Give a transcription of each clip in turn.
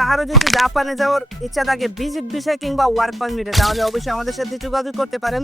কারও যদি জাপানে যাওয়ার ইচ্ছা থাকে ভিজিট বিষয় কিংবা ওয়ার্ক পারমিটে তাহলে অবশ্যই আমাদের সাথে যোগাযোগ করতে পারেন।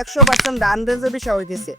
একশো পার্সেন্ট ডানরেজের বিষয় হইতেছে।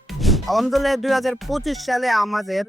অন্দলে দুই হাজার পঁচিশ সালে আমাদের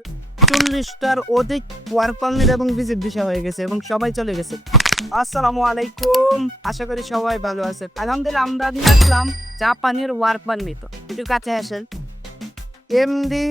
চল্লিশটার অধিক ওয়ার্ক পারমিট এবং ভিজিট বিষয় হয়ে গেছে এবং সবাই চলে গেছে। আসসালামু আলাইকুম। আশা করি সবাই ভালো আছে আলহামদুলিল্লাহ, আমরা দিয়ে আসলাম জাপানের ওয়ার্ক পারমিট একটু কাছে আসেন। এমডি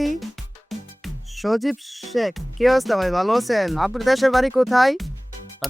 সজীব শেখ। কি অবস্থা ভাই? ভালো আছেন? আপনার দেশের বাড়ি কোথায়?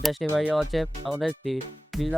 দেশের বাড়ি হচ্ছে আমাদের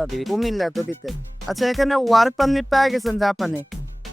দিবি কুমিল্লা দিতে। আচ্ছা এখানে ওয়ার্ক পারমিট পেয়ে গেছেন জাপানে।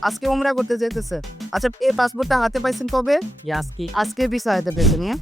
আজকে উমরা করতে যেতেছে। আচ্ছা এই পাসপোর্টটা হাতে পাইছেন কবে? আজকে আজকে ভিসা হাতে পেয়েছেন হ্যাঁ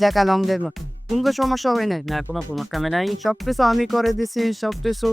যাক আলহামদুলিল্লাহ কোনো সমস্যা হয় নাই? না কোনো সমস্যা নাই। সব কিছু আমি করে দিছি সব কিছু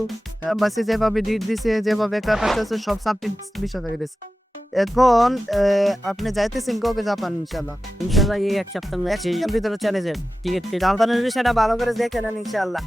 বাসে যেভাবে ডিট দিছে যেভাবে আছে সব সাবমিট বিষয় করে দিছে। এখন আপনি যাইতেছেন কবে জাপান ইনশাল্লাহ ইনশাল্লাহ এই এক সপ্তাহ এক সপ্তাহের ভিতরে চলে যান ঠিক আছে জাপানের বিষয়টা ভালো করে দেখে নেন ইনশাল্লাহ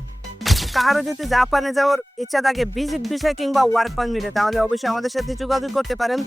কারও যদি জাপানে যাওয়ার ইচ্ছা থাকে ভিজিট বিষয় কিংবা ওয়ার্ক পারমিটে তাহলে অবশ্যই আমাদের সাথে যোগাযোগ করতে পারেন।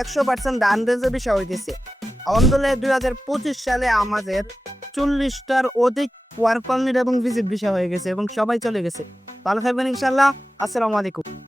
একশো পার্সেন্ট ডান রেঞ্জের বিষয় হইতেছে অন্দলে দুই হাজার পঁচিশ সালে আমাদের চল্লিশটার অধিক ওয়ার্ক পারমিট এবং ভিজিট বিষয় হয়ে গেছে এবং সবাই চলে গেছে। ভালো থাকবেন ইনশাল্লাহ আসসালামু আলাইকুম।